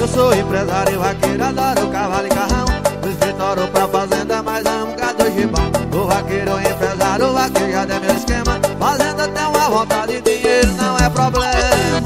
Eu sou empresário vaqueiro, adoro cavalo e carrão. Do escritório pra fazenda, mas amo gado e gibão. O vaqueiro, empresário, o vaqueiro já é meu esquema. Fazenda tem uma vontade, dinheiro não é problema.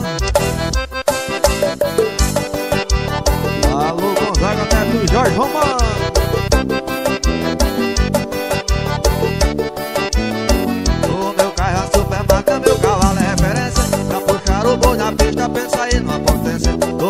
Alô Gonzaga, Neto Jorge, é vamos é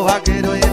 vaqueiro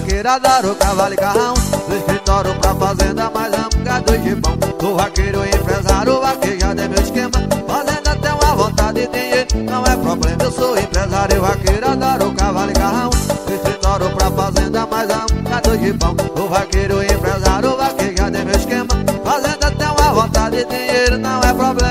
vaqueira dar o cavalo e carrão. Do escritório pra fazenda, mais amo gado de pão. Do vaqueiro é empresário, vaquejado é meu esquema. Fazenda tem uma vontade de dinheiro, não é problema Eu sou empresário, vaqueira dar o cavalo e carrão. Do escritório pra fazenda, amo gado de pão. Do vaqueiro é empresário, vaquejado é meu esquema. Fazenda tem uma vontade de dinheiro, não é problema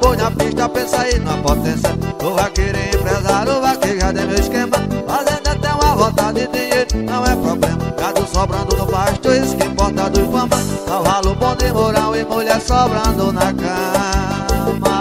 boi na pista, pensa aí na potência. O vaqueiro empresário, o vaqueiro já deu meu esquema. Fazendo até uma volta de dinheiro, não é problema. Gado sobrando no pasto, isso que importa do fama Cavalo bom de moral e mulher sobrando na cama.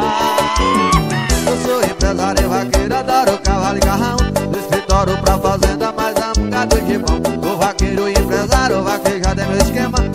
Eu sou empresário e vaqueiro, adoro cavalo e carrão. Do escritório pra fazenda, mas amo gado de mão. O vaqueiro empresário, o vaqueiro já deu meu esquema.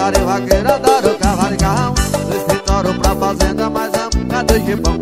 Vigário vaqueiro adora o cavalo e carrão Do escritório pra fazenda mais amo Cadê de pão?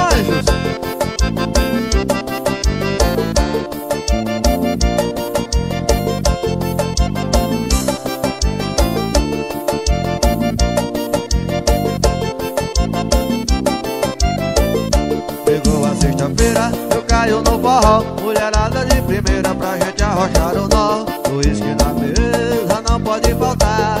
Caio no forró. Mulherada de primeira pra gente arrochar o nó. Uísque na mesa não pode faltar.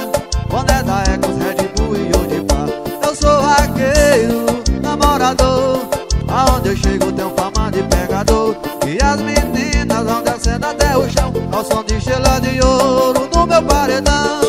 Quando é da Ecos, Red Bull e de pá Eu sou vaqueiro, namorador. Aonde eu chego tenho fama de pegador. E as meninas vão descendo até o chão. Ao som de estrela de ouro no meu paredão.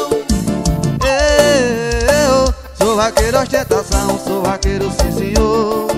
Eu sou vaqueiro ostentação. Sou vaqueiro sim senhor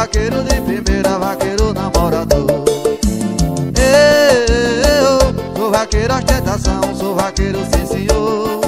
vaqueiro de primeira, vaqueiro namorador. Eu sou vaqueiro ostentação, sou vaqueiro sim senhor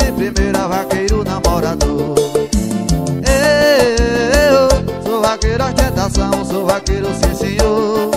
de primeira, vaqueiro namorador. Eu sou vaqueiro ostentação, sou vaqueiro sim senhor.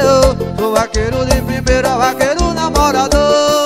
Eu sou vaqueiro de primeira, vaqueiro namorador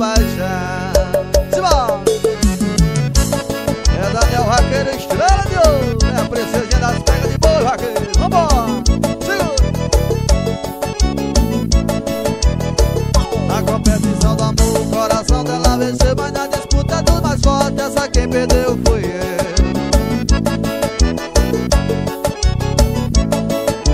marcado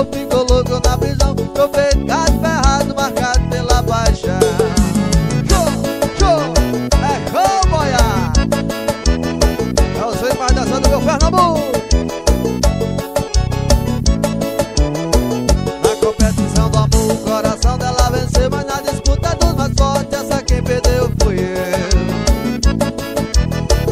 help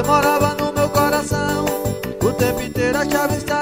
você morava no meu coração. O tempo inteiro a chave está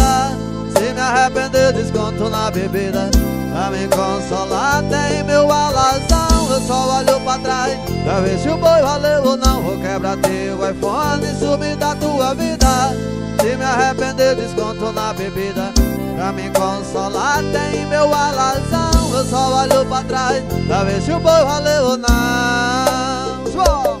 me consolar tem meu alazão Eu só olho pra trás pra ver se o boi é valeu ou não João!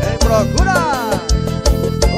Quem procura?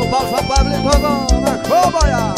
O balsa São Pablo e Togão na Coboia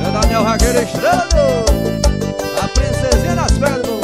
É Daniel Ragueiro Estrela, A princesinha das pedras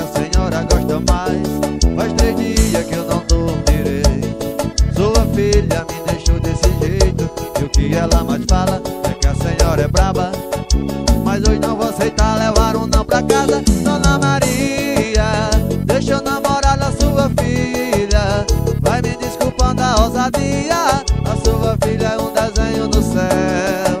Vai me desculpando a ousadia. A sua filha é um desenho do céu.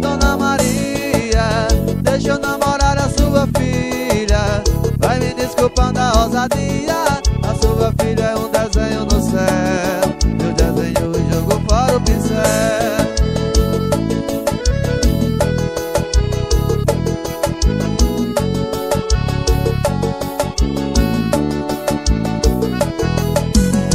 Dona Maria, deixa eu namorar a sua filha. Vai me desculpando a ousadia.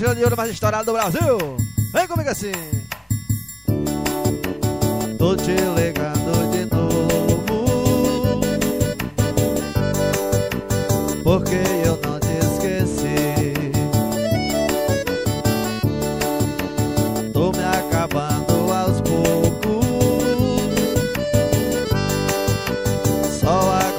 De ouro mais estourado do Brasil. Vem comigo assim.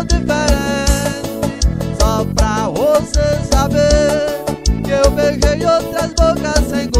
sou diferente. Só pra você saber que eu beijei outras bocas sem gosto.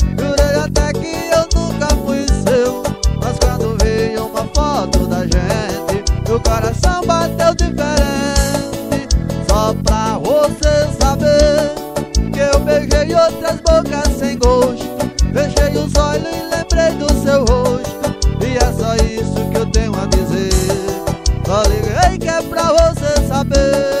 Você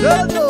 vai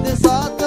todo e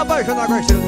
apaixonar com a estrela.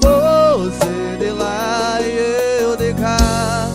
Você de lá e eu de cá,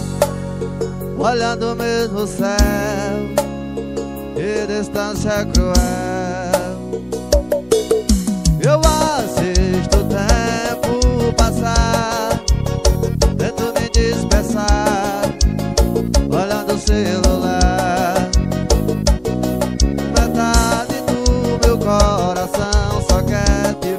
olhando o mesmo céu, que distância cruel.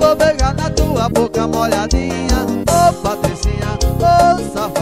vou pegar na tua boca molhadinha. Ô oh, Patricinha, ô oh,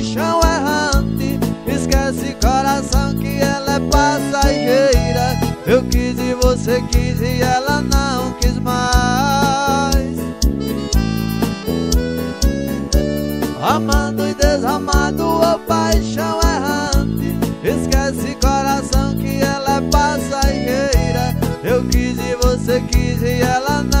errado, ô paixão é errante Esquece coração que ela é passageira Eu quis e você quis e ela não.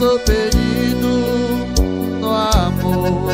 estou perdido no amor.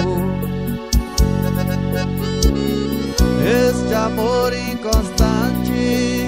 Este amor inconstante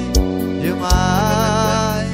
demais.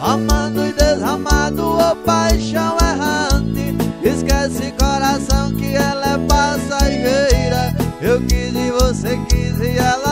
Amando e desamado, o oh, paixão errante. Esquece coração que ela é passageira. Eu quis e você quis e ela